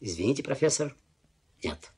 Извините, профессор, нет.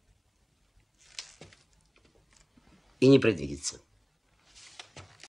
И не предвидится.